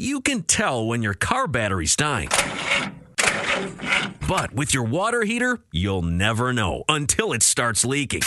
you can tell when your car battery's dying. But with your water heater, you'll never know until it starts leaking.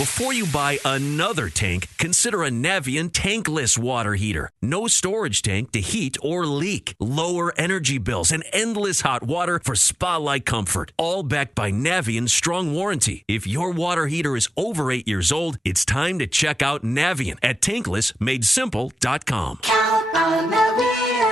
Before you buy another tank, consider a Navien tankless water heater. No storage tank to heat or leak. Lower energy bills and endless hot water for spa like comfort. All backed by Navien's strong warranty. If your water heater is over eight years old, it's time to check out Navien at tanklessmadesimple.com. Count on Navien.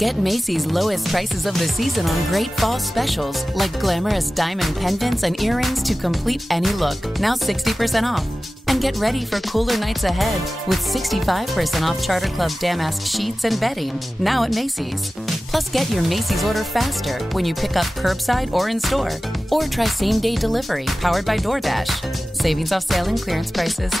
Get Macy's lowest prices of the season on great fall specials like glamorous diamond pendants and earrings to complete any look. Now 60% off. And get ready for cooler nights ahead with 65% off Charter Club Damask sheets and bedding now at Macy's. Plus, get your Macy's order faster when you pick up curbside or in store. Or try same day delivery powered by DoorDash. Savings off sale and clearance prices,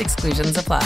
exclusions apply.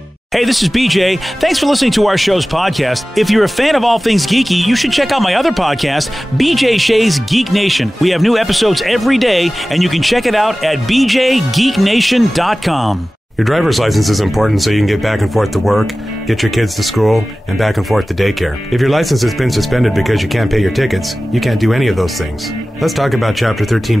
Hey, this is BJ. Thanks for listening to our show's podcast. If you're a fan of all things geeky, you should check out my other podcast, BJ Shea's Geek Nation. We have new episodes every day, and you can check it out at bjgeeknation.com. Your driver's license is important so you can get back and forth to work, get your kids to school, and back and forth to daycare. If your license has been suspended because you can't pay your tickets, you can't do any of those things. Let's talk about Chapter 13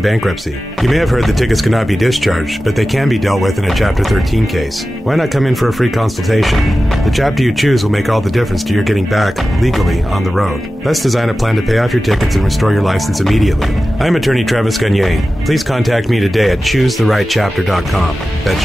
bankruptcy. You may have heard the tickets cannot be discharged, but they can be dealt with in a Chapter 13 case. Why not come in for a free consultation? The chapter you choose will make all the difference to your getting back legally on the road. Let's design a plan to pay off your tickets and restore your license immediately. I'm attorney Travis Gagne. Please contact me today at choosetherightchapter.com. That's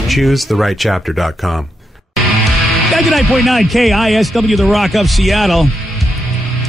choosetherightchapter.com. 99.9 KISW, The Rock of Seattle.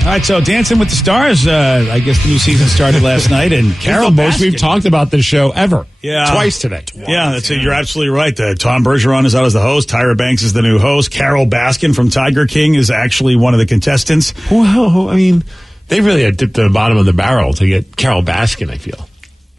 All right, so Dancing with the Stars, uh, I guess the new season started last night, and Carol the most Baskin. we've talked about this show ever. Yeah. Twice today. Yeah, that's it. You're absolutely right. Uh, Tom Bergeron is out as the host. Tyra Banks is the new host. Carole Baskin from Tiger King is actually one of the contestants. Well, I mean, they really had dipped to the bottom of the barrel to get Carole Baskin, I feel.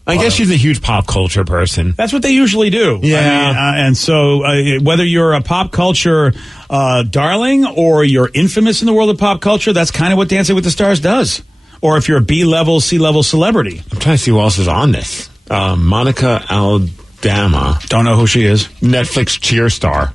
I guess she's a huge pop culture person. That's what they usually do. Yeah. I mean, uh, and so uh, whether you're a pop culture uh, darling or you're infamous in the world of pop culture, that's kind of what Dancing with the Stars does. Or if you're a B level, C level celebrity. I'm trying to see who else is on this. Um, Monica Aldama, Don't know who she is. Netflix cheer star.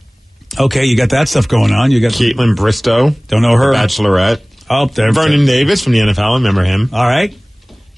Okay, you got that stuff going on. You got Kaitlyn Bristowe, Don't know her. The Bachelorette. Oh, there. Vernon Davis from the NFL, I remember him. All right.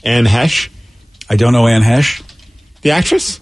And Heche, I don't know Anne Heche. the actress.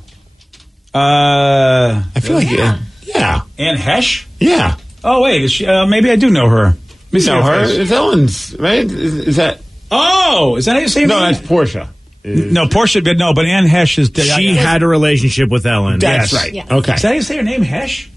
Uh, I feel like, yeah. Yeah. Anne Heche? Yeah. Oh, wait. Is she, uh, maybe I do know her. Let me see know her. face. It's Ellen's, right? Is, is that? Oh, is that how you say her No, name? that's Portia. No, Portia, but no, but Anne Heche is. She had a relationship with Ellen. That's Yes. right. Yes. Okay. Is that how you say her name, Heche?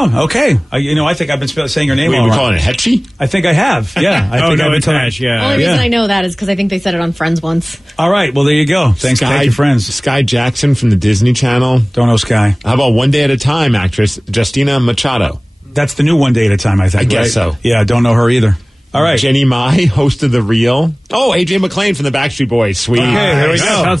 Yep. Oh, okay. I, you know, I think I've been spell- saying her name Wait, all we wrong. calling it Hetchy? I think I have. Yeah. I oh, think no, I've been it's telling- Ash, yeah. Only yeah. reason I know that is because I think they said it on Friends once. All right. Well, there you go. Thanks, Sky, thank you, friends. Skai Jackson from the Disney Channel. Don't know Skai. How about One Day at a Time actress Justina Machado? That's the new one day at a time. I think. I guess right? so. Yeah. Don't know her either. All right. Jeannie Mai hosted The Real. Oh, AJ McLean from the Backstreet Boys. Sweet. Okay, there we go. Found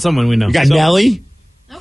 someone we know. We got Nelly,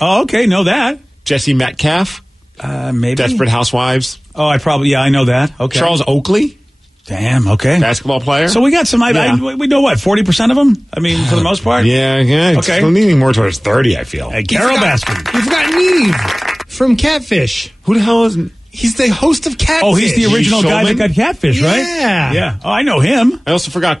Oh, okay. Know that. Jesse Metcalfe, Uh, maybe. Desperate Housewives, Oh, I probably. Yeah, I know that. Okay. Charles Oakley, Damn. Okay. basketball player. So we got some. I, Yeah. I, we know what forty percent of them. I mean, for the most part. yeah, yeah. It's Okay. leaning more towards 30, I feel. Hey, Carole Baskin. You forgot Nev from Catfish. Who the hell is. He's the host of Catfish. Oh, he's the original Lee guy that got catfish, right? Yeah. Yeah. Oh, I know him. I also forgot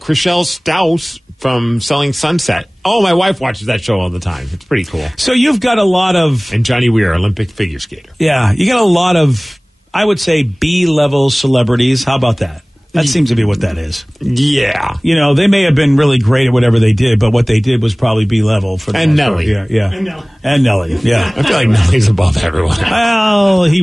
Chrishell Stause from Selling Sunset. Oh, my wife watches that show all the time. It's pretty cool. So you've got a lot of And Johnny Weir, Olympic figure skater. yeah, you got a lot of I would say B level celebrities. How about that? That seems to be what that is. Yeah. You know, they may have been really great at whatever they did, but what they did was probably B level for the And most part. Nelly. Yeah, yeah. And Nelly. And Nelly, yeah. I feel like Nelly's above everyone. Well, he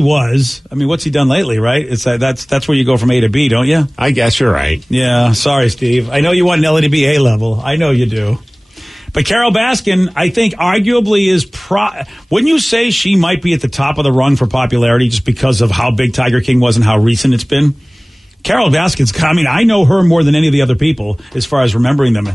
was. I mean, what's he done lately, right? It's uh, that's that's where you go from A to B, don't you? I guess you're right. Yeah. Sorry, Steve. I know you want Nelly to be A level. I know you do. But Carole Baskin, I think, arguably is pro. Wouldn't you say she might be at the top of the rung for popularity just because of how big Tiger King was and how recent it's been? Carole Baskin's. I mean, I know her more than any of the other people as far as remembering them,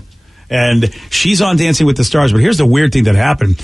and she's on Dancing with the Stars. But here's the weird thing that happened.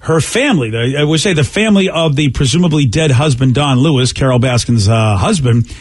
Her family, I would say the family of the presumably dead husband, Don Lewis, Carole Baskin's uh, husband,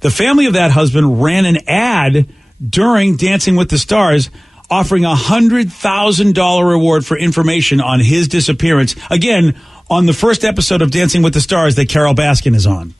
the family of that husband ran an ad during Dancing with the Stars offering a hundred thousand dollar reward for information on his disappearance. Again, on the first episode of Dancing with the Stars that Carole Baskin is on.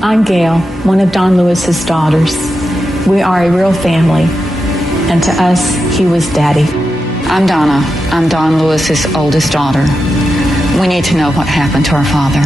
I'm Gail, one of Don Lewis's daughters. We are a real family, and to us, he was daddy. I'm Donna. I'm Don Lewis's oldest daughter. We need to know what happened to our father.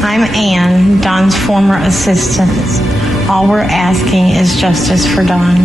I'm Ann, Don's former assistant. All we're asking is justice for Don.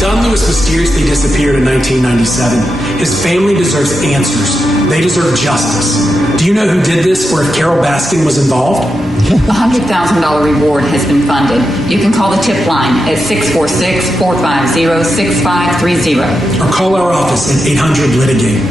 Don Lewis mysteriously disappeared in 1997. His family deserves answers. They deserve justice. Do you know who did this or if Carole Baskin was involved? A $100,000 reward has been funded. You can call the tip line at 646 450 6530. Or call our office at 800 Litigate.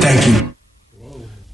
Thank you.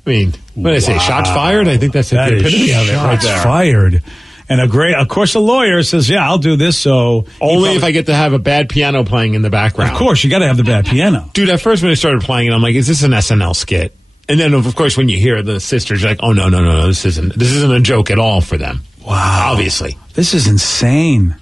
I mean, what did I say? Shots fired? I think that's a That good is epitome of it right shots there. fired. And a great, of course, a lawyer says, "Yeah, I'll do this." So Only if I get to have a bad piano playing in the background. Of course, you got to have the bad piano. Dude, at first when I started playing it, I'm like, is this an SNL skit? And then, of course, when you hear the sisters, you're like, oh, no, no, no, no, this isn't, this isn't a joke at all for them. Wow. Obviously. This is insane.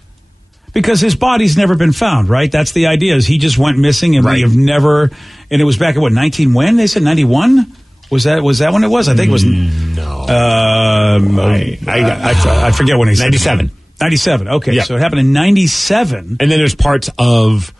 Because his body's never been found, right? That's the idea. Is he just went missing and we have never? And it was back at what nineteen? When they said ninety one? Was that was that when it was? I think it was. No. Um, I, I, I, I forget when he said 97. 97. Okay, Yeah. so it happened in ninety seven. And then there's parts of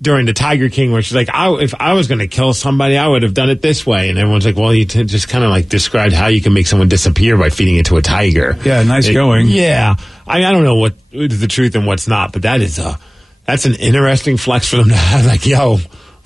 during the Tiger King where she's like, I, if I was going to kill somebody, I would have done it this way. And everyone's like, well, you t- just kind of like described how you can make someone disappear by feeding it to a tiger. Yeah, nice It- going. Yeah. I, I don't know what is the truth and what's not, but that is a, that's an interesting flex for them to have. Like, yo,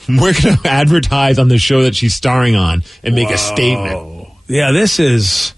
we're going to advertise on the show that she's starring on and make a statement. Yeah, this is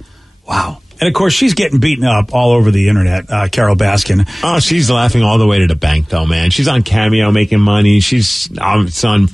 wow. And of course, she's getting beaten up all over the internet. Uh, Carole Baskin. Oh, she's laughing all the way to the bank, though, man. She's on Cameo making money. She's um, it's on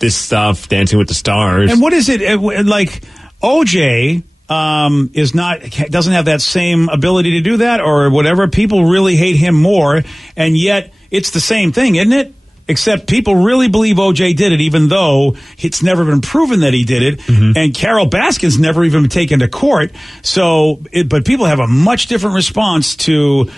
this stuff, Dancing with the Stars. And what is it uh, like? OJ um, is not doesn't have that same ability to do that, or whatever. People really hate him more, and yet it's the same thing, isn't it? Except people really believe OJ did it, even though it's never been proven that he did it. And Carole Baskin's never even been taken to court. So, it, but people have a much different response to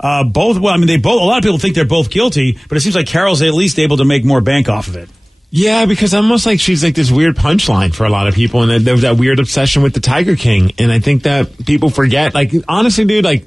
uh, both. Well, I mean, they both. A lot of people think they're both guilty, but it seems like Carol's at least able to make more bank off of it. Yeah, because almost like she's like this weird punchline for a lot of people, and was that weird obsession with the Tiger King, and I think that people forget. Like honestly, dude, like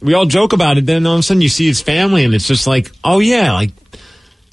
we all joke about it, then all of a sudden you see his family, and it's just like, oh yeah, like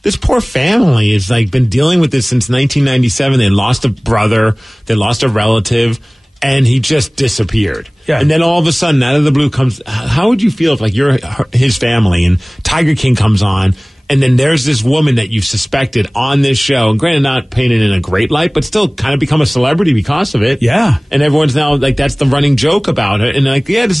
this poor family has like been dealing with this since 1997. They lost a brother, they lost a relative, and he just disappeared. Yeah. And then all of a sudden, out of the blue comes. How would you feel if like you're his family and Tiger King comes on? And then there's this woman that you've suspected on this show, and granted, not painted in a great light, but still kind of become a celebrity because of it. Yeah. And everyone's now like, that's the running joke about it. And like, yeah, this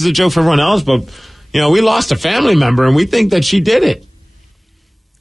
is a joke for everyone else, but, you know, we lost a family member and we think that she did it.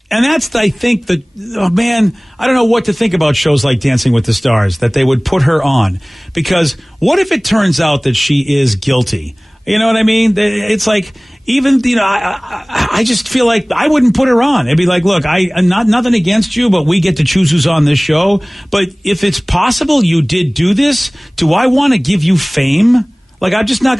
And that's, I think, the oh man, I don't know what to think about shows like Dancing with the Stars that they would put her on. Because what if it turns out that she is guilty? You know what I mean? It's like even you know, I, I, I just feel like I wouldn't put her on. It'd be like, look, I I'm not nothing against you, but we get to choose who's on this show. But if it's possible you did do this, do I want to give you fame? Like I'm just not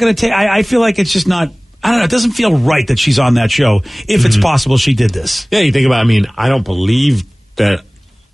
going to take. I, I feel like it's just not. I don't know. It doesn't feel right that she's on that show. If it's possible she did this. Yeah, you think about. I mean, I don't believe that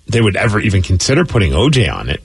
they would ever even consider putting OJ on it.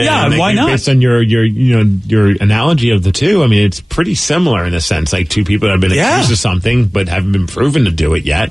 Yeah, like, why not? Based on your your you know your analogy of the two, I mean, it's pretty similar in a sense. Like two people that have been Yeah. accused of something but haven't been proven to do it yet.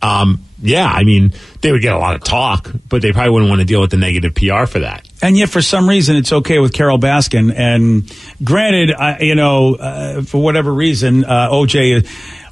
Um, yeah, I mean, they would get a lot of talk, but they probably wouldn't want to deal with the negative PR for that. And yet, for some reason, it's okay with Carole Baskin. And granted, I, you know, uh, for whatever reason, uh, OJ, is.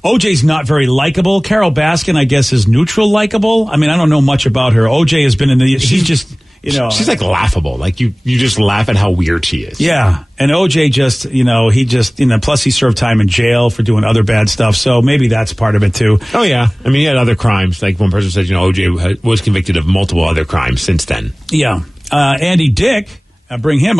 OJ's not very likable. Carole Baskin, I guess, is neutral likable. I mean, I don't know much about her. OJ has been in the. She's just, you know, She's like laughable. Like you, you just laugh at how weird she is. yeah. And OJ just, you know, he just, you know, plus he served time in jail for doing other bad stuff. So maybe that's part of it too. Oh yeah, I mean, he had other crimes. Like one person said, you know, OJ was convicted of multiple other crimes since then. Yeah. Uh, Andy Dick, I bring him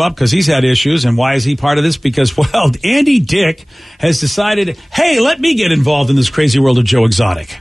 up because he's had issues. And why is he part of this? Because, well, Andy Dick has decided, hey, let me get involved in this crazy world of Joe Exotic.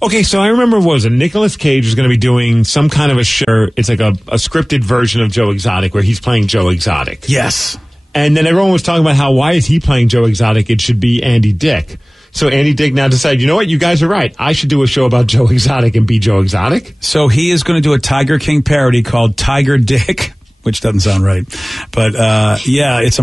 Okay, so I remember what was it? Nicolas Cage is going to be doing some kind of a show. It's like a, a scripted version of Joe Exotic where he's playing Joe Exotic. Yes. And then everyone was talking about how why is he playing Joe Exotic? It should be Andy Dick. So Andy Dick now decided, you know what, you guys are right. I should do a show about Joe Exotic and be Joe Exotic. So he is going to do a Tiger King parody called Tiger Dick, which doesn't sound right. But uh, yeah, it's a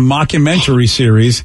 mockumentary series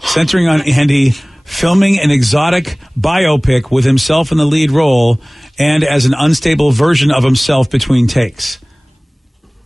centering on Andy filming an exotic biopic with himself in the lead role and as an unstable version of himself between takes.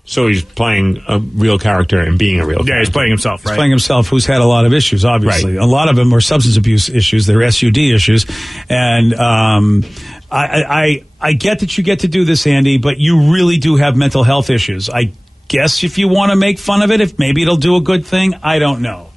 So he's playing a real character and being a real. Yeah, he's playing himself, He's playing himself, who's had a lot of issues. Obviously, a lot of them are substance abuse issues. They're SUD issues, and um, I, I, I I get that you get to do this, Andy, but you really do have mental health issues. I guess if you want to make fun of it, if maybe it'll do a good thing, I don't know.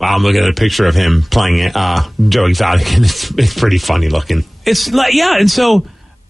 Wow, I'm looking at a picture of him playing uh, Joe Exotic, and it's, it's pretty funny looking. It's like yeah, and so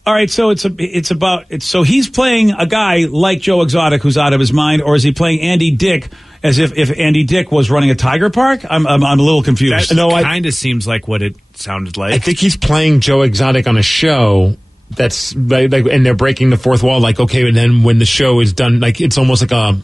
all right, so it's a it's about it's so he's playing a guy like Joe Exotic who's out of his mind, or is he playing Andy Dick as if if Andy Dick was running a tiger park? I'm I'm, I'm a little confused. That No, I- kind of seems like what it sounded like. I think he's playing Joe Exotic on a show that's like, like and they're breaking the fourth wall. Like, okay, and then when the show is done, like it's almost like a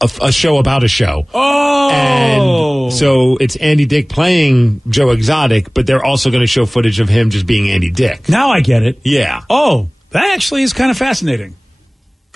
a, a show about a show. Oh, And so it's Andy Dick playing Joe Exotic, but they're also going to show footage of him just being Andy Dick. now I get it. Yeah. Oh, that actually is kind of fascinating.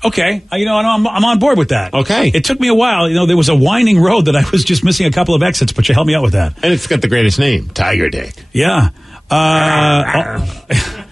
Okay, uh, you know, I'm, I'm on board with that. Okay. It took me a while. You know, there was a winding road that I was just missing a couple of exits, but you helped me out with that. And it's got the greatest name, Tiger Dick. Yeah. Uh,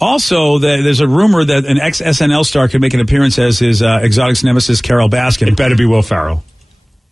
also, the, there's a rumor that an ex SNL star could make an appearance as his uh, exotic's nemesis, Carole Baskin. It better be Will Ferrell.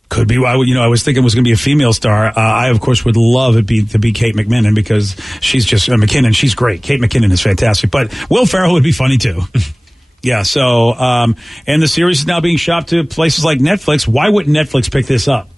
Could be. I, you know, I was thinking it was going to be a female star. Uh, I, of course, would love it be to be Kate McMinnon because she's just uh, McKinnon. She's great. Kate McKinnon is fantastic. But Will Ferrell would be funny too. yeah. So, um, and the series is now being shot to places like Netflix. Why wouldn't Netflix pick this up?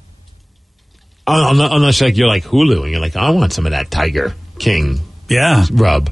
Un- Unless like you're like Hulu and you're like, I want some of that Tiger King Yeah. rub.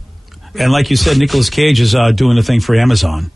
And like you said, Nicolas Cage is uh, doing a thing for Amazon.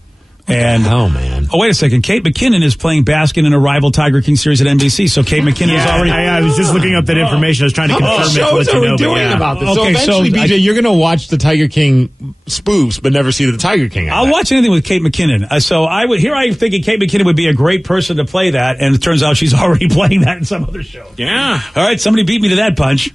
And Oh man. oh, wait a second. Kate McKinnon is playing Baskin in a rival Tiger King series at NBC. So Kate McKinnon is already. I, I was just looking up that information. I was trying to How many confirm it to shows let are you know. but doing yeah. about this? Okay, so so eventually, I- BJ, you're going to watch the Tiger King spoofs, but never see the Tiger King. I I'll bet. watch anything with Kate McKinnon. Uh, so I would here. I'm thinking Kate McKinnon would be a great person to play that, and it turns out she's already playing that in some other show. yeah. All right, somebody beat me to that punch.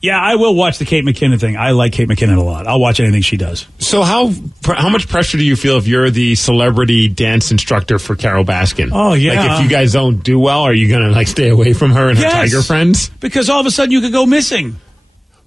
Yeah, I will watch the Kate McKinnon thing. I like Kate McKinnon a lot. I'll watch anything she does. So how how much pressure do you feel if you're the celebrity dance instructor for Carole Baskin? Oh, yeah. Like if you guys don't do well, are you gonna like stay away from her and her tiger friends? Because all of a sudden you could go missing.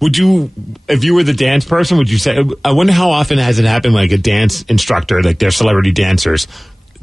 Would you, if you were the dance person, would you say? I wonder how often has it happened? Like a dance instructor, like they're celebrity dancers,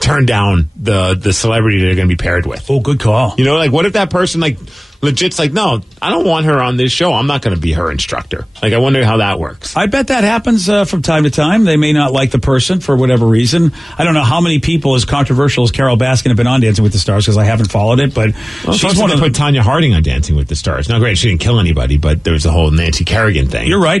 turn down the the celebrity they're going to be paired with. Oh, good call. You know, like what if that person like legit's like, no, I don't want her on this show. I'm not going to be her instructor. Like I wonder how that works. I bet that happens uh, from time to time. They may not like the person for whatever reason. I don't know how many people as controversial as Carole Baskin have been on Dancing with the Stars because I haven't followed it, but Well, she's one of put. Tonya Harding on Dancing with the Stars. Now, great, she didn't kill anybody, but there was the whole Nancy Kerrigan thing. You're right,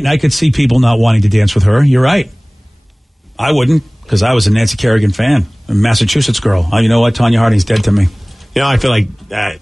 and I could see people not wanting to dance with her. You're right. I wouldn't because I was a Nancy Kerrigan fan, a Massachusetts girl. Uh, you know what? Tonya Harding's dead to me. You know, I feel like that.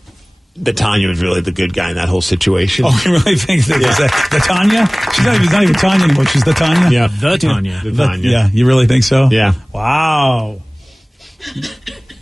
That Tonya was really the good guy in that whole situation. Oh, you really think that, is that the Tonya? She's not even, not even Tonya anymore. She's the Tonya. Yeah, The Tonya. the The- Tonya. yeah. You really think so? Yeah. Wow.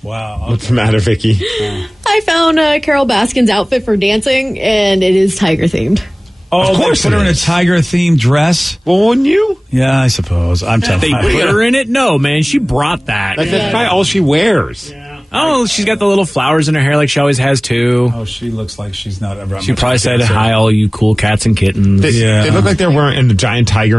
Wow. What's the matter, Vicky? I found uh, Carole Baskin's outfit for dancing, and it is tiger themed. Oh, Of course they put it her in a tiger themed dress. Well, wouldn't you? Yeah, I suppose. I'm telling They you. put her in it? No, man. She brought that. Like that's probably all she wears. Oh, she's got the little flowers in her hair like she always has too. Oh, she looks like she's not ever. She probably said, "Hi, all you cool cats and kittens." They, Yeah. they look like they're wearing a giant tiger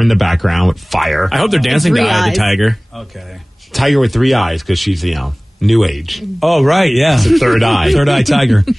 in the background with fire. I hope they're dancing to Eye of the Tiger. Okay. Tiger with three eyes because she's you know new age. Oh, right. Yeah. The third eye. Third eye tiger.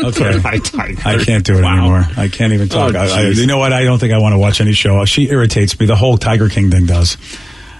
Okay. Third eye tiger. I can't do it Wow. anymore. I can't even talk. Oh, I, I, you know what? I don't think I want to watch any show. She irritates me. The whole Tiger King thing does.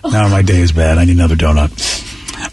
Now my day is bad. I need another donut.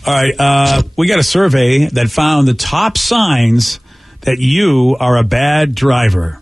All right. Uh, we got a survey that found the top signs that you are a bad driver.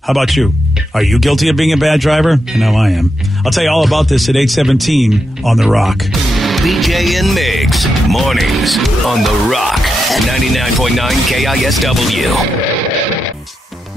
How about you? Are you guilty of being a bad driver? I know I am. I'll tell you all about this at 817 on The Rock. BJ and Migs, mornings on The Rock, 99.9 KISW.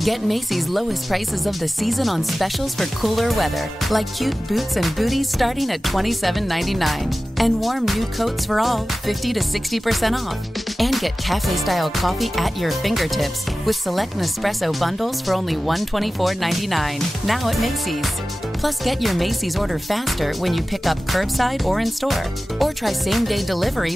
Get Macy's lowest prices of the season on specials for cooler weather, like cute boots and booties starting at $27.99. And warm new coats for all, 50 to 60% off. And get cafe style coffee at your fingertips with select Nespresso bundles for only $124.99. Now at Macy's. Plus, get your Macy's order faster when you pick up curbside or in store. Or try same day delivery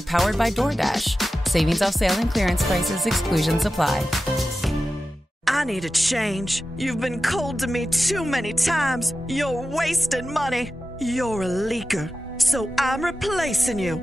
powered by DoorDash. Savings off sale and clearance prices, exclusions apply. I need a change. You've been cold to me too many times. You're wasting money. You're a leaker. So I'm replacing you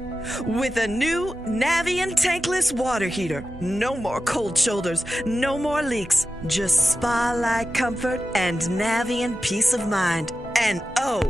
with a new Navien tankless water heater. No more cold shoulders, no more leaks. Just spa-like comfort and Navien peace of mind. And oh,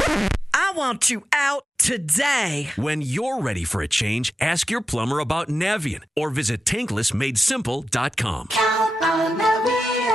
I want you out today. When you're ready for a change, ask your plumber about Navien or visit tanklessmadesimple.com. Count on Navien.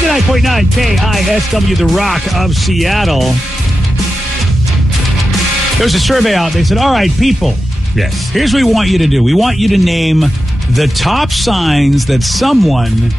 99.9 KISW, The Rock of Seattle. There's a survey out. They said, all right, people. Yes. Here's what we want you to do. We want you to name the top signs that someone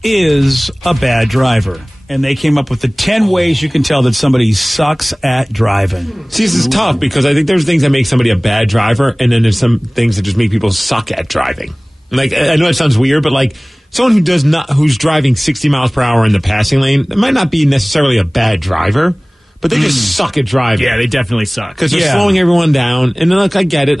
is a bad driver. And they came up with the 10 ways you can tell that somebody sucks at driving. See, this is tough because I think there's things that make somebody a bad driver, and then there's some things that just make people suck at driving. Like I I know it sounds weird, but like someone who does not, who's driving 60 miles per hour in the passing lane, it might not be necessarily a bad driver, but they just mm. suck at driving. Yeah, they definitely suck. because they're Yeah. slowing everyone down. And then, like, I get it.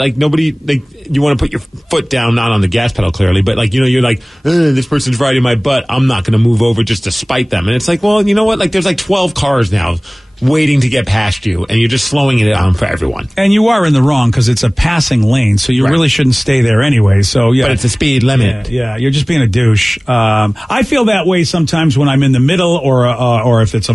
Like, nobody, like, you want to put your foot down, not on the gas pedal, clearly, but like, you know, you're like, eh, this person's riding my butt. I'm not going to move over just to spite them. And it's like, well, you know what? Like, there's like 12 cars now waiting to get past you, and you're just slowing it down for everyone. And you are in the wrong because it's a passing lane, so you Right. really shouldn't stay there anyway. So yeah, But it's a speed limit. Yeah, yeah, you're just being a douche. Um, I feel that way sometimes when I'm in the middle, or uh, or if it's a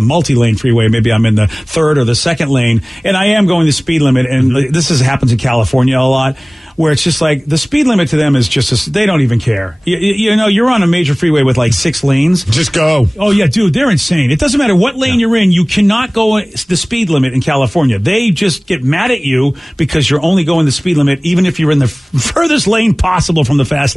multi-lane freeway, maybe I'm in the third or the second lane, and I am going the speed limit. And this is, happens in California a lot, where it's just like the speed limit to them is just a, they don't even care. You, you know, you're on a major freeway with like six lanes. Just go. Oh yeah, dude, they're insane. It doesn't matter what lane you're in, you cannot go the speed limit in California. They just get mad at you because you're only going the speed limit, even if you're in the furthest lane possible from the fast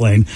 lane.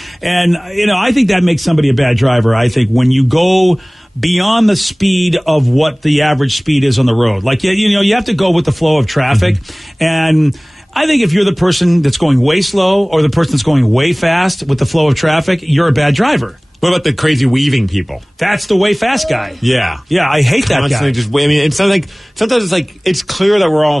And uh, you know, I think that makes somebody a bad driver. I think when you go beyond the speed of what the average speed is on the road, like you, you know, you have to go with the flow of traffic, and. I think if you're the person that's going way slow or the person that's going way fast with the flow of traffic, you're a bad driver. What about the crazy weaving people? That's the way fast guy. Yeah. Yeah, I hate that Constantly guy. just, I mean, it's like, sometimes it's like, it's clear that we're all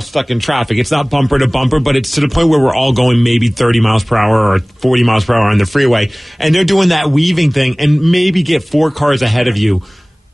stuck in traffic. It's not bumper to bumper, but it's to the point where we're all going maybe 30 miles per hour or 40 miles per hour on the freeway. And they're doing that weaving thing and maybe get four cars ahead of you,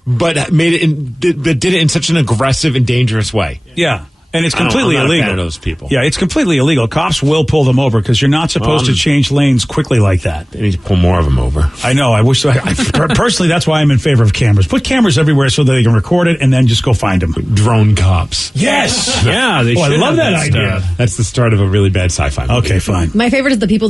but made it in, did, did it in such an aggressive and dangerous way. Yeah. And it's I don't- completely I'm not a fan illegal. of those people. Yeah, it's completely illegal. Cops will pull them over because you're not supposed Um, to change lanes quickly like that. They need to pull more of them over. I know. I wish. I, I, personally, that's why I'm in favor of cameras. Put cameras everywhere so that they can record it and then just go find them. Drone cops. Yes. Yeah, they Oh, I love have that idea. stuff. That's the start of a really bad sci-fi movie. Okay, fine. My favorite is the people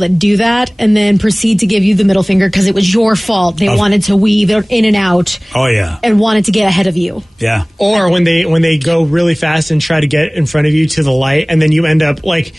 that do that and then proceed to give you the middle finger because it was your fault. They Oh. wanted to weave in and out Oh yeah, and wanted to get ahead of you. yeah. Or when they when they go really fast and try to get in front of you to the light, and then you end up like.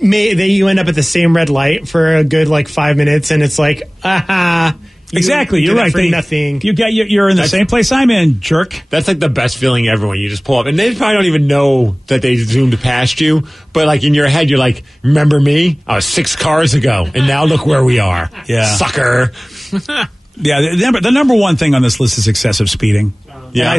May, they you end up at the same red light for a good like five minutes, and it's like, aha, you Exactly. You're right. They- nothing. You get. You're, you're in the same place I'm in, jerk. That's like the best feeling ever when you just pull up. And they probably don't even know that they zoomed past you. But like in your head, you're like, remember me? I was six cars ago. And now look where we are. Yeah. Sucker. Yeah, the the number one thing on this list is excessive speeding. Yeah, Yeah. I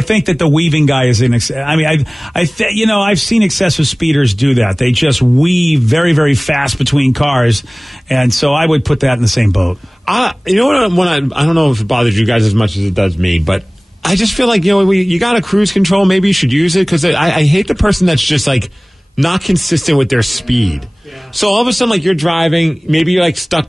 think that the weaving guy is in. Ex- I mean, I, I, th- you know, I've seen excessive speeders do that. They just weave very, very fast between cars, and so I would put that in the same boat. I, you know what? When I, I don't know if it bothers you guys as much as it does me, but I just feel like, you know, we, you got a cruise control. Maybe you should use it because I, I hate the person that's just like not consistent with their speed. Yeah. So all of a sudden, like you're driving, maybe you're like stuck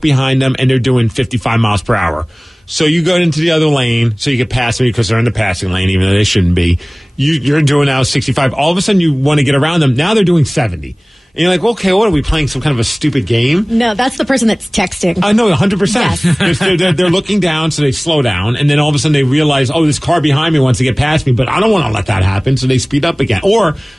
behind them and they're doing 55 miles per hour. So you go into the other lane so you can pass me because they're in the passing lane, even though they shouldn't be. You, you're doing now 65. All of a sudden, you want to get around them. Now they're doing 70. And you're like, okay, what are we playing? Some kind of a stupid game? No, that's the person that's texting. I know, 100%. They're, they're, they're, they're looking down, so they slow down, and then all of a sudden they realize, oh, this car behind me wants to get past me, but I don't want to let that happen, so they speed up again. Or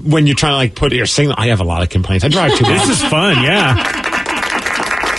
when you're trying to like put your signal, I have a lot of complaints. I drive too much. This is fun, yeah.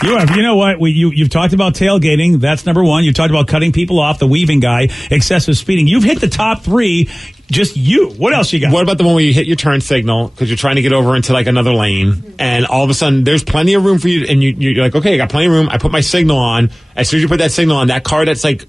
You have, you know what? We, you, you've talked about tailgating. That's number one. You talked about cutting people off, the weaving guy, excessive speeding. You've hit the top three. Just you. What else you got? What about the one where you hit your turn signal because you're trying to get over into like another lane, and all of a sudden there's plenty of room for you, and you, you're like, okay, I got plenty of room. I put my signal on. As soon as you put that signal on, that car that's like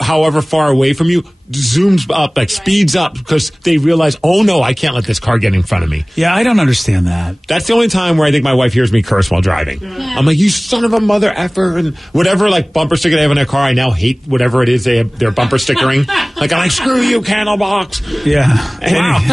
however far away from you, zooms up, like speeds up because they realize, oh no, I can't let this car get in front of me. Yeah, I don't understand that. That's the only time where I think my wife hears me curse while driving. I'm like, you son of a mother effer, and whatever like bumper sticker they have in their car, I now hate whatever it is they have, their bumper stickering. like I'm like, screw you, Candlebox. Yeah. Wow.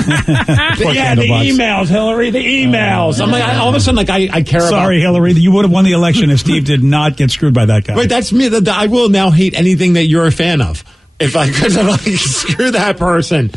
Poor yeah, the Candlebox. emails, Hillary, the oh, emails. I'm like, I, all of a sudden, like, I, I care Sorry, about. Hillary, you would have won the election if Steve did not get screwed by that guy. Wait, that's me. The, the- I will now hate anything that you're a fan of. If I, could, I'm like, screw that person.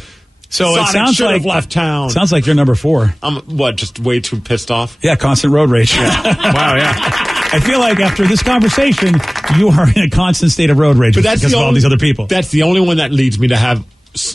So it Sonic sounds should like have left town. Sounds like you're number four. I'm what? Just way too pissed off. Yeah, constant road rage. Yeah. wow. Yeah. I feel like after this conversation, you are in a constant state of road rage But that's because the of all these other people. That's the only one that leads me to have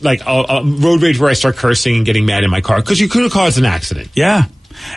like a, a road rage where I start cursing and getting mad in my car because you could have caused an accident. Yeah.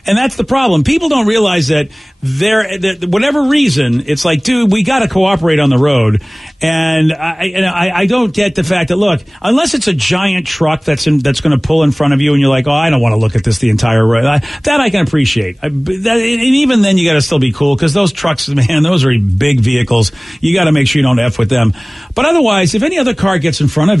And that's the problem. People don't realize that there, that whatever reason, it's like, dude, we got to cooperate on the road. And I, and I, I don't get the fact that look, unless it's a giant truck that's in, that's going to pull in front of you, and you're like, oh, I don't want to look at this the entire road. I, that I can appreciate. I, that, and even then, you got to still be cool because those trucks, man, those are big vehicles. You got to make sure you don't f with them. But otherwise, if any other car gets in front of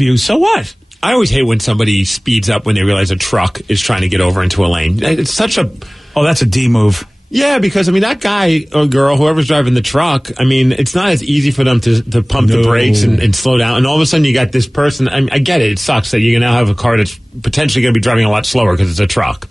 you, so what? I always hate when somebody speeds up when they realize a truck is trying to get over into a lane. It's such a oh, that's a D move. Yeah, because I mean that guy or girl, whoever's driving the truck, I mean it's not as easy for them to, to pump the brakes and, and slow down. And all of a sudden you got this person. I, mean, I get it; it sucks that you now have a car that's potentially going to be driving a lot slower because it's a truck.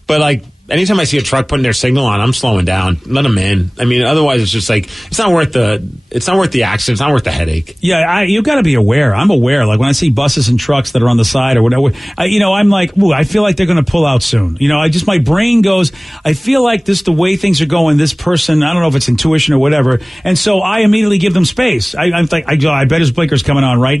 But like anytime I see a truck putting their signal on, I'm slowing down. Let them in. I mean, otherwise it's just like it's not worth the it's not worth the accident. It's not worth the headache. Yeah, I, you got to be aware. I'm aware. Like when I see buses and trucks that are on the side or whatever, I, you know, I'm like, ooh, I feel like they're going to pull out soon. You know, I just my brain goes. I feel like this the way things are going. This person, I don't know if it's intuition or whatever, and so I immediately give them space. I, I'm like, I, go, I bet his blinker's coming on right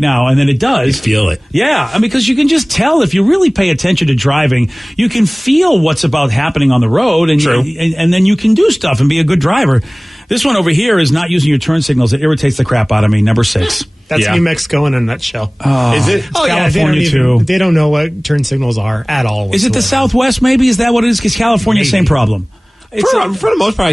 now, and then it does. feel it. Yeah, I mean, because you can just tell if you really pay attention to driving, you can feel what's about happening on the road, and True. and, and then you can do stuff and be a good driver. This one over here is not using your turn signals. It irritates the crap out of me. Number six. That's Yeah. New Mexico in a nutshell. Oh, Is it? Oh yeah, they don't, California even, too. they don't know what turn signals are at all. Is it the. Southwest? Maybe is that what it is? Because California, same problem. It's For, a- for the most part, I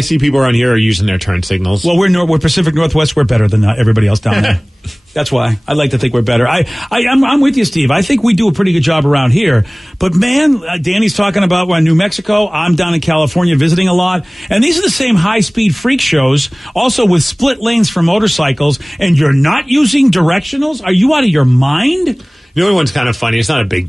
see people around here are using their turn signals. well, we're nor- we're Pacific Northwest. We're better than uh, everybody else down there. That's why I like to think we're better. I, I I'm, I'm with you, Steve. I think we do a pretty good job around here. But man, uh, Danny's talking about New Mexico. I'm down in California visiting a lot, and these are the same high speed freak shows, also with split lanes for motorcycles. And you're not using directionals? Are you out of your mind? The only one's kind of funny. It's not a big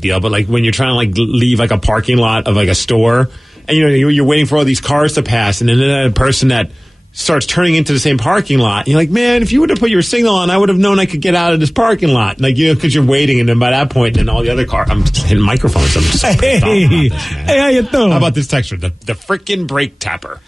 deal, but like when you're trying to like leave like a parking lot of like a store, and you know you're, you're waiting for all these cars to pass, and then a person that starts turning into the same parking lot. You're like, man, if you would have put your signal on, I would have known I could get out of this parking lot. Like you know, because you're waiting, and then by that point, then all the other cars. I'm just hitting microphones. I'm just pissed Hey, this, hey, how you doing? How about this texture? The the freaking brake tapper.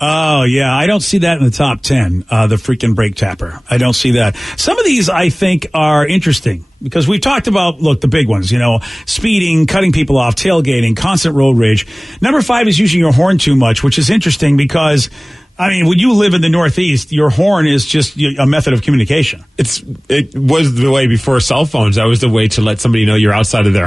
Oh yeah, I don't see that in the top ten. Uh, the freaking brake tapper. I don't see that. Some of these I think are interesting because we've talked about look the big ones. You know, speeding, cutting people off, tailgating, constant road rage. Number five is using your horn too much, which is interesting because. I mean, when you live in the Northeast, your horn is just a method of communication. It's it was the way before cell phones. That was the way to let somebody know you're outside of their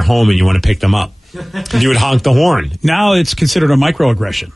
home and you want to pick them up. you would honk the horn. Now it's considered a microaggression.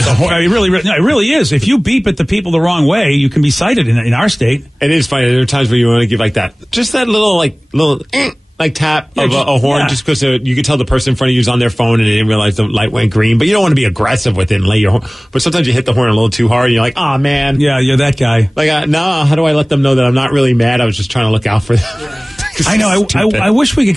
I mean, it really, no, it really is. If you beep at the people the wrong way, you can be cited in, in our state. It is funny. There are times where you want to give like that, just that little like little eh, like tap Yeah, of a, a horn, yeah. just because you could tell the person in front of you is on their phone and they didn't realize the light went green. But you don't want to be aggressive with it and lay your horn. But sometimes you hit the horn a little too hard and you're like, oh man, Yeah, you're that guy. like uh, no. How do I let them know that I'm not really mad? I was just trying to look out for them. I know. I, I, I wish we could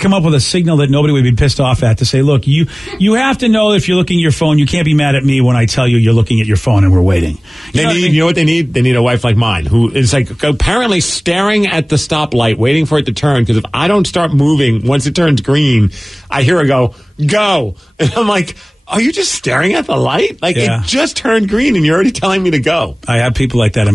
come up with a signal that nobody would be pissed off at to say, look, you you have to know if you're looking at your phone. You can't be mad at me when I tell you you're looking at your phone and we're waiting. You They know what I need, mean? you know what they need? They need a wife like mine who is like apparently staring at the stoplight, waiting for it to turn. Because if I don't start moving once it turns green, I hear her go, go. And I'm like, are you just staring at the light? Like Yeah. it just turned green and you're already telling me to go. I have people like that in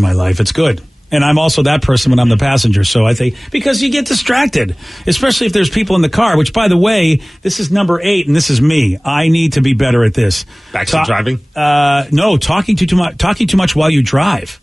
my life. It's good. And I'm also that person when I'm the passenger. So I think because you get distracted, especially if there's people in the car, which by the way, this is number eight and this is me. I need to be better at this. Backseat Ta- driving? Uh, no, talking too, too much, talking too much while you drive.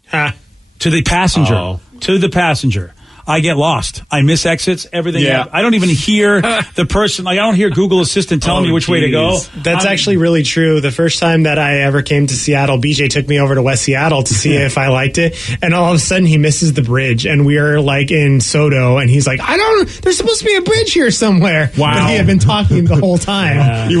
Ah, to the passenger. Oh. To the passenger. I get lost. I miss exits. Everything. Yeah. I don't even hear the person. Like I don't hear Google Assistant telling me oh, which way to go. That's I'm- actually really true. The first time that I ever came to Seattle, BJ took me over to West Seattle to see if I liked it, and all of a sudden he misses the bridge, and we are like in SoDo, and he's like, "I don't. There's supposed to be a bridge here somewhere." Wow. But he had been talking the whole time. You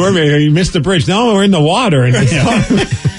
were you missed the bridge. Now we're in the water, and Yeah,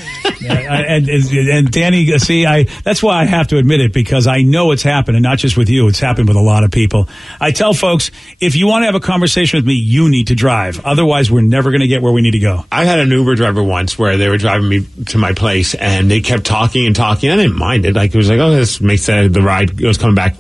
and, and, Danny, uh, see, I that's why I have to admit it because I know it's happened, and not just with you. It's happened with a lot of people. I tell folks, if you want to have a conversation with me, you need to drive. Otherwise, we're never going to get where we need to go. I had an Uber driver once where they were driving me to my place and they kept talking and talking. I didn't mind it. Like it was like, oh, this makes the, the ride It was coming back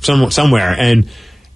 some, somewhere. And,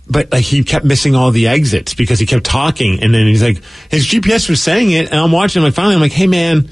but like he kept missing all the exits because he kept talking. And then he's like, his GPS was saying it. And I'm watching. Like finally, I'm like, hey man,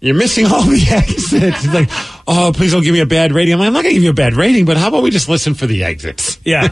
you're missing all the exits. He's like, oh, please don't give me a bad rating. I'm like, I'm not going to give you a bad rating, but how about we just listen for the exits? Yeah.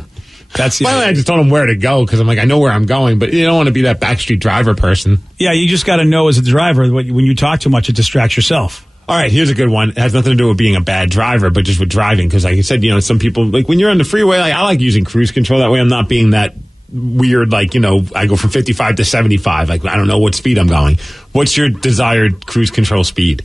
That's Finally, I just told him where to go because I'm like, I know where I'm going, but you don't want to be that backstreet driver person. Yeah, you just got to know as a driver when you talk too much, it distracts yourself. All right, here's a good one. It has nothing to do with being a bad driver, but just with driving. Because, like I said, you know, some people like when you're on the freeway. Like I like using cruise control. That way, I'm not being that weird. Like you know, I go from 55 to 75. Like I don't know what speed I'm going. What's your desired cruise control speed?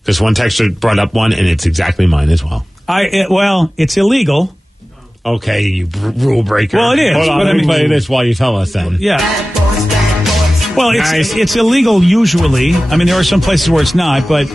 Because one texter brought up one, and it's exactly mine as well. I it, well, it's illegal. Okay, you br- rule breaker. Well, it is, Hold on, but let me play this while you tell us. Then, Yeah. Well, it's it's illegal usually. I mean, there are some places where it's not, but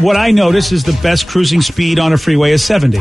what I notice is the best cruising speed on a freeway is 70.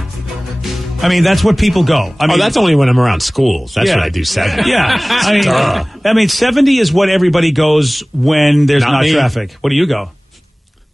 I mean, that's what people go. I oh, mean, oh, that's only when I'm around schools. That's Yeah. what I do. Seven. Yeah, I mean, Duh. I mean, 70 is what everybody goes when there's Not not, traffic. What do you go?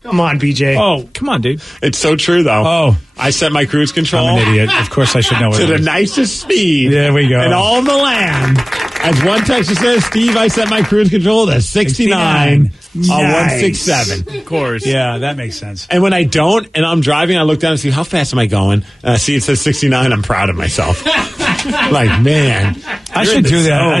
Come on, BJ. Oh, Come on, dude. It's so true, though. Oh. I set my cruise control. I'm an idiot. Of course, I should know to it. the is. nicest speed. There we go. In all the land. As one texter says, Steve, I set my cruise control to 69 on 167. Uh, of course. Yeah, that makes sense. And when I don't, and I'm driving, I look down and see how fast am I going. And I see it says 69. I'm proud of myself. like, man, I should in the do that. I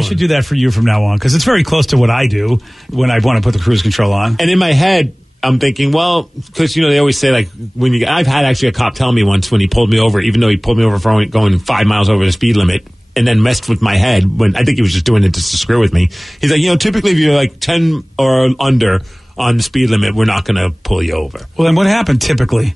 should do that for you from now on because it's very close to what I do when I want to put the cruise control on. And in my head, I'm thinking, well, because you know they always say like when you. I've had actually a cop tell me once when he pulled me over, even though he pulled me over for only going five miles over the speed limit, and then messed with my head when I think he was just doing it just to screw with me. He's like, you know, typically if you're like ten or under on the speed limit, we're not going to pull you over. Well, then what happened typically?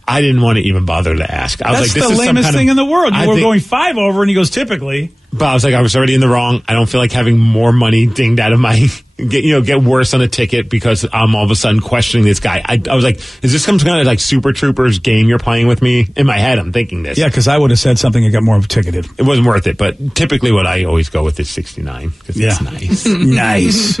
I didn't want to even bother to ask. I was That's like, this the is some lamest kind of- thing in the world. You I were think- going five over, and he goes typically. But I was like, I was already in the wrong. I don't feel like having more money dinged out of my, get, you know, get worse on a ticket because I'm all of a sudden questioning this guy. I, I was like, is this some kind of like Super Troopers game you're playing with me? In my head, I'm thinking this. Yeah, because I would have said something and got more of a ticketed. It wasn't worth it, but typically what I always go with is 69 because Yeah. it's nice. nice.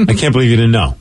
I can't believe you didn't know.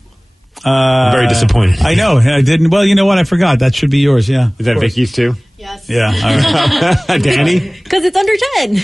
Uh, very disappointed. I know. I didn't. Well, you know what? I forgot. That should be yours. Yeah. Is that Vicky's too? Yes. Yeah. All right. Danny? Because it's under 10.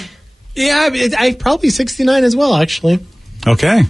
Yeah, it, I probably 69 as well, actually. Okay.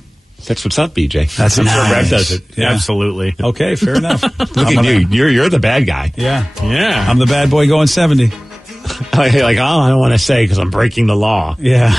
That's what's up, BJ. That's I'm sure nice. Rev does it. Yeah. Absolutely. Okay. Fair enough. Look I'm at a- you. You're, you're the bad guy. Yeah. Yeah. I'm the bad boy going 70. like, like, oh, I don't want to say because I'm breaking the law. Yeah.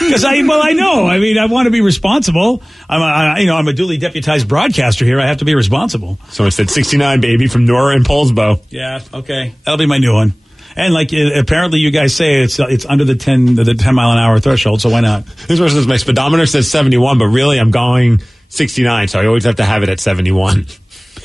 Because I, well, I know. I mean, I want to be responsible. I'm, a, I, you know, I'm a duly deputized broadcaster here. I have to be responsible. Someone said 69, baby, from Nora and Poulsbo. Yeah. Okay. That'll be my new one. And like, uh, apparently, you guys say it's it's under the ten the ten mile an hour threshold. So why not? This person says my speedometer says 71, but really I'm going 69, so I always have to have it at 71.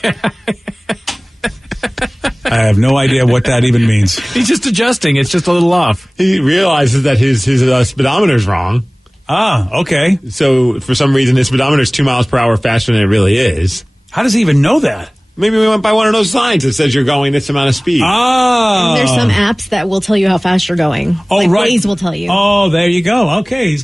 I have no idea what that even means. He's just adjusting. It's just a little off. He realizes that his his uh, speedometer's wrong. Ah, okay. So for some reason his speedometer is two miles per hour faster than it really is. How does he even know that? Maybe we went by one of those signs that says you're going this amount of speed. Oh, There's some apps that will tell you how fast you're going. Oh, like right. Waze will tell you. Oh, there you go. Okay, he's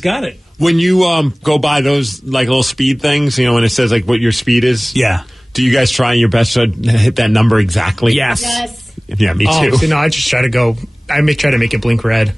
got it. When you um go by those like little speed things, you know, when it says like what your speed is. Yeah. Do you guys try your best to hit that number exactly? Yes. Yes. Yeah, me Oh, too. so no, I just try to go. I make try to make it blink red.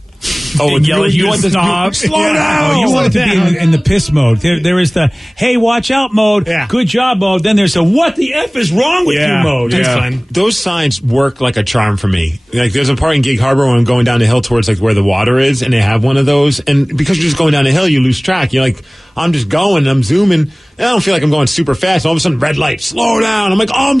Oh, And yell at you want the this- stop. Slow Yeah. down. Oh, you want it to be in, in the piss mode. There, there is the hey, watch out mode. Yeah. Good job mode. Then there's the what the f is wrong with Yeah. you mode. That's Yeah. fun. Those signs work like a charm for me. Like there's a part in Gig Harbor when I'm going down the hill towards like where the water is, and they have one of those. And because you're just going down the hill, you lose track. You're like, I'm just going, I'm zooming. And I don't feel like I'm going super fast. All of a sudden, red light, slow down. I'm like, oh, I'm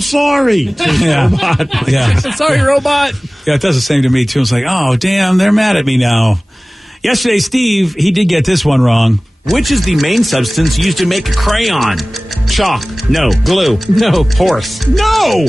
sorry. Yeah. yeah. Sorry, robot. Yeah, it does the same to me too. It's like, oh damn, they're mad at me now. Yesterday, Steve, he did get this one wrong. Which is the main substance used to make a crayon? Chalk. No. Glue. No. Horse. No.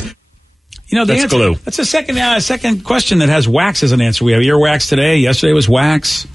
You know, the That's answer, glue. That's a second uh, second question that has wax as an answer. We have earwax today. Yesterday was wax.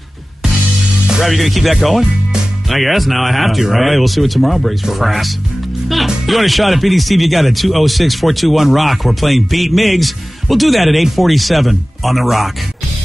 Rob, you going to keep that going? I guess now I have to, All right? We'll see what tomorrow brings for Crap. wax. You want a shot at beating Steve? You got it. 206 421 Rock. We're playing Beat Migs. We'll do that at 847 on The Rock.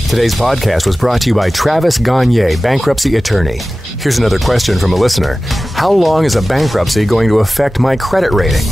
Today's podcast was brought to you by Travis Gagne, bankruptcy attorney. Here's another question from a listener How long is a bankruptcy going to affect my credit rating?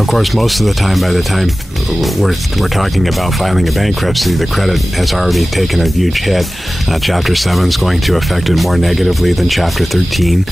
Of course, most of the time, by the time we're, we're talking about filing a bankruptcy, the credit has already taken a huge hit. Uh, chapter 7 is going to affect it more negatively than Chapter 13.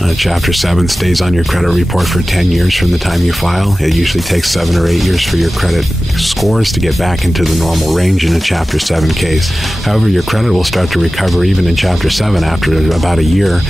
Uh, chapter 7 stays on your credit report for 10 years from the time you file. It usually takes 7 or 8 years for your credit scores to get back into the normal range in a Chapter 7 case. However, your credit will start to recover even in Chapter 7 after about a year.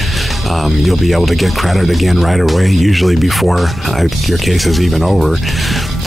Um, you'll be able to get credit again right away, usually before uh, your case is even over.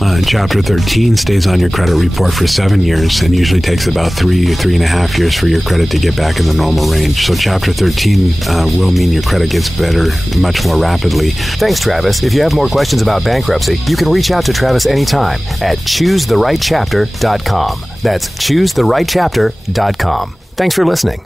Uh, chapter 13 stays on your credit report for seven years and usually takes about three, three and a half years for your credit to get back in the normal range. So, Chapter 13 uh, will mean your credit gets better much more rapidly. Thanks, Travis. If you have more questions about bankruptcy, you can reach out to Travis anytime at choosetherightchapter.com. That's choosetherightchapter.com. Thanks for listening.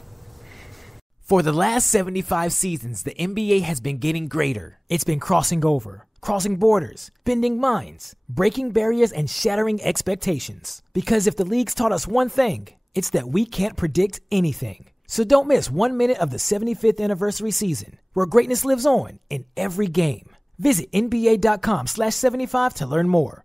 For the last 75 seasons, the NBA has been getting greater. It's been crossing over, crossing borders, bending minds, breaking barriers, and shattering expectations. Because if the league's taught us one thing, it's that we can't predict anything. So don't miss one minute of the 75th anniversary season, where greatness lives on in every game. Visit NBA.com slash 75 to learn more.